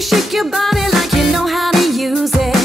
You shake your body like you know how to use it.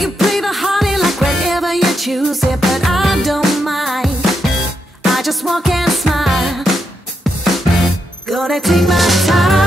You play the hardy like whenever you choose it, but I don't mind. I just walk and smile. Gonna take my time.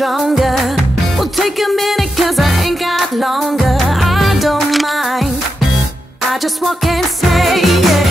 Stronger. We'll take a minute, cause I ain't got longer. I don't mind. I just walk and say, yeah.